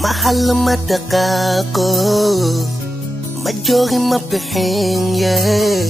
Mahal mata ka ko Majori mapihing yeah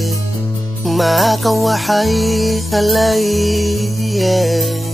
Makawahay halay yeah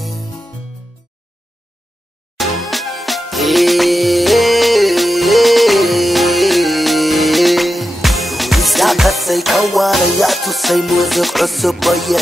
سي كواريات وسي موزق عصبية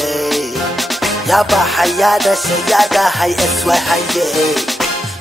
يابا حيادة شيادة هاي اسوى هاي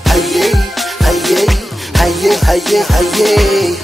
هاي هاي haye haye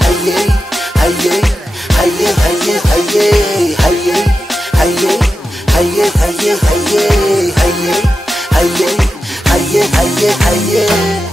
haye haye haye haye haye haye haye haye haye haye haye haye haye haye haye haye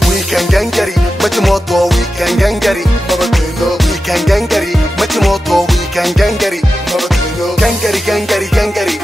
Weekend gangari, majimoto weekend gangari, mabatino. Weekend gangari, majimoto weekend gangari, mabatino. Gangari gangari gangari,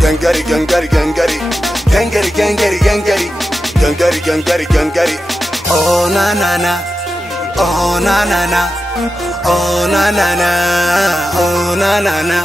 gangari gangari gangari, gangari gangari gangari, gangari gangari gangari. Oh na na na, oh na na na, oh na na na, oh na na na,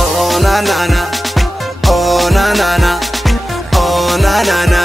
oh na na na, oh na na na, oh na na na,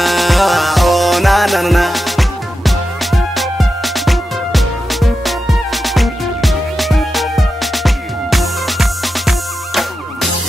oh na na na.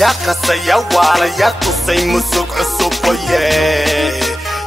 yaa qasay yaa waala yaa tusay musuq cusub oye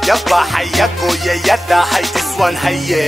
yaa baxay yaa gooye yaa dhahay iswan haye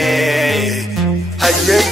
hey hey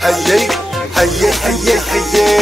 hey hey hey hey hey hey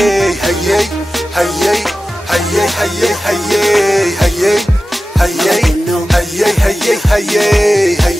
hey hey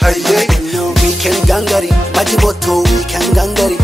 hey hey Weekend gangari, aji boto weekend gangari,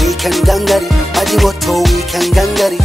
weekend gangari, aji boto weekend gangari,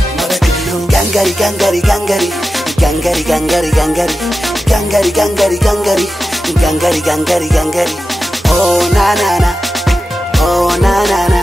gangari gangari gangari, gangari gangari gangari, gangari gangari gangari, gangari gangari gangari, oh na na na. Oh na na na,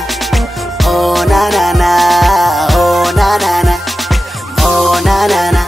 oh na na na, oh na na na, oh na na na,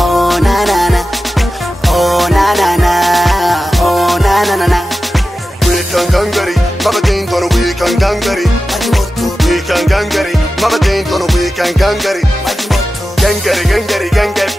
oh na na na, oh na na na, oh na na na na. weekend gangari mabadin dono weekend gangari Majimoto, weekend gangari mabadin dono weekend gangari majimoto. gangari gangari gangari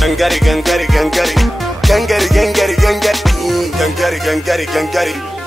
gangari gangari gangari gangari gangari gangari gangari gangari gangari Oh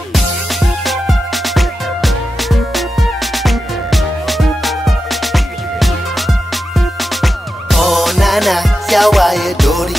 onana yawaye dori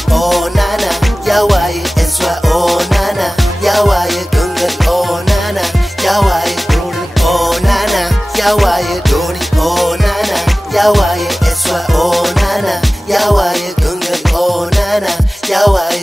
nana yawaye eswa onana yawaye gungan nana yawaye dori oh onana oh oh yawaye dori onana yawaye eswa onana yawaye gungan onana yawaye